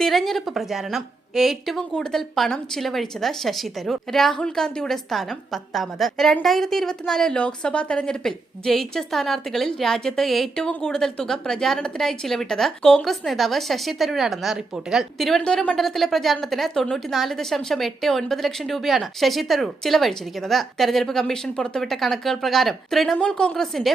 തിരഞ്ഞെടുപ്പ് പ്രചാരണം. ഏറ്റവും കൂടുതൽ പണം ചിലവഴിച്ചത് ശശി തരൂർ. രാഹുൽ ഗാന്ധിയുടെ സ്ഥാനം പത്താമത്. രണ്ടായിരത്തി ഇരുപത്തിനാല് ലോക്സഭാ തെരഞ്ഞെടുപ്പിൽ ജയിച്ച സ്ഥാനാർത്ഥികളിൽ രാജ്യത്ത് ഏറ്റവും കൂടുതൽ തുക പ്രചാരണത്തിനായി ചിലവിട്ടത് കോൺഗ്രസ് നേതാവ് ശശി തരൂരാണെന്ന് റിപ്പോർട്ടുകൾ. തിരുവനന്തപുരം മണ്ഡലത്തിലെ പ്രചാരണത്തിന് തൊണ്ണൂറ്റിനാല് ദശാംശം എട്ട് ഒൻപത് ലക്ഷം രൂപയാണ് ശശി തരൂർ ചിലവഴിച്ചിരിക്കുന്നത്. തെരഞ്ഞെടുപ്പ് കമ്മീഷൻ പുറത്തുവിട്ട കണക്കുകൾ പ്രകാരം തൃണമൂൽ കോൺഗ്രസിന്റെ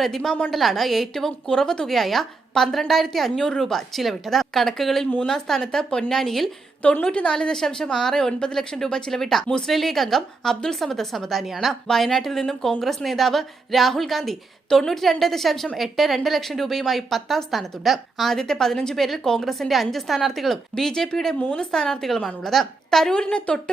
പ്രതിമാ മണ്ഡലാണ് ഏറ്റവും കുറവ് തുകയായ പന്ത്രണ്ടായിരത്തി അഞ്ഞൂറ് രൂപ ചിലവിട്ടത്. കണക്കുകളിൽ മൂന്നാം സ്ഥാനത്ത് പൊന്നാനിയിൽ തൊണ്ണൂറ്റിനാല് ദശാംശം ആറ് ഒൻപത് ലക്ഷം രൂപ ചിലവിട്ട മുസ്ലിം ലീഗ് അംഗം അബ്ദുൾ സമദ് സമദാനിയാണ്. വയനാട്ടിൽ നിന്നും കോൺഗ്രസ് നേതാവ് രാഹുൽ ഗാന്ധി തൊണ്ണൂറ്റി രണ്ട് ദശാംശം എട്ട് രണ്ട് ലക്ഷം രൂപയുമായി പത്താം സ്ഥാനത്തുണ്ട്. ആദ്യത്തെ പതിനഞ്ച് പേരിൽ കോൺഗ്രസിന്റെ അഞ്ച് സ്ഥാനാർത്ഥികളും ബി ജെ പിയുടെ മൂന്ന് സ്ഥാനാർത്ഥികളുമാണുള്ളത്. തരൂരിന് തൊട്ടു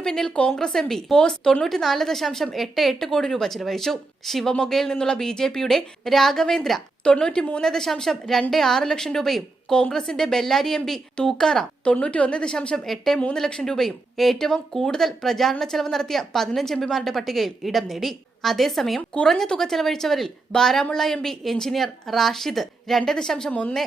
പിന്നിൽ കോൺഗ്രസ് എം പി ബോസ് തൊണ്ണൂറ്റിനാല് ദശാംശം എട്ട് എട്ട് കോടി രൂപ ചിലവഴിച്ചു. ശിവമൊഗയിൽ നിന്നുള്ള ബി ജെ പിയുടെ രാഘവേന്ദ്ര തൊണ്ണൂറ്റി മൂന്ന് ദശാംശം രണ്ട് ആറ് ലക്ഷം രൂപയും കോൺഗ്രസിന്റെ ബെല്ലാരി എം പി തൂക്കാറാം തൊണ്ണൂറ്റി ഒന്ന് ദശാംശം എട്ട് മൂന്ന് ലക്ഷം രൂപയും ഏറ്റവും കൂടുതൽ പ്രചാരണ ചെലവ് നടത്തിയ പതിനഞ്ച് എം പിമാരുടെ പട്ടികയിൽ ഇടം നേടി. അതേസമയം കുറഞ്ഞ തുക ചെലവഴിച്ചവരിൽ Baramulla M P engineer Rashid രണ്ട് ദശാംശം ഒന്ന്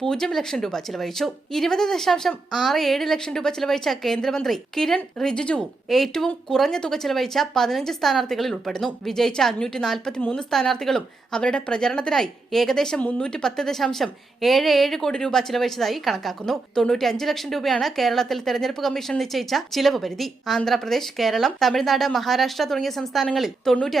പൂജ്യം ലക്ഷം രൂപ ചിലവഴിച്ചു. ഇരുപത് ദശാംശം ആറ് ഏഴ് ലക്ഷം രൂപ ചിലവഴിച്ച കേന്ദ്രമന്ത്രി കിരൺ റിജിജുവും ഏറ്റവും കുറഞ്ഞ തുക ചിലവഴിച്ച പതിനഞ്ച് സ്ഥാനാർത്ഥികളിൽ ഉൾപ്പെടുന്നു. വിജയിച്ച അഞ്ഞൂറ്റി നാൽപ്പത്തി മൂന്ന് സ്ഥാനാർത്ഥികളും അവരുടെ പ്രചരണത്തിനായി ഏകദേശം മുന്നൂറ്റി പത്ത് ദശാംശം ഏഴ് ഏഴ് കോടി രൂപ ചിലവഴിച്ചതായി കണക്കാക്കുന്നു. തൊണ്ണൂറ്റി അഞ്ച് ലക്ഷം രൂപയാണ് കേരളത്തിൽ തെരഞ്ഞെടുപ്പ് കമ്മീഷൻ നിശ്ചയിച്ച ചിലവ് പരിധി. ആന്ധ്രാപ്രദേശ് കേരളം തമിഴ്നാട് മഹാരാഷ്ട്ര തുടങ്ങിയ സംസ്ഥാനങ്ങളിൽ തൊണ്ണൂറ്റി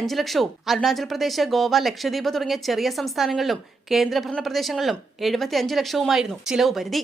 അഞ്ച് ലക്ഷവും അരുണാചൽ പ്രദേശ് ഗോവ ലക്ഷദ്വീപ് തുടങ്ങിയ ചെറിയ സംസ്ഥാനങ്ങളിലും കേന്ദ്രഭരണ പ്രദേശങ്ങളിലും എഴുപത്തി ലക്ഷവുമായിരുന്നു ചിലവ് പരിധി.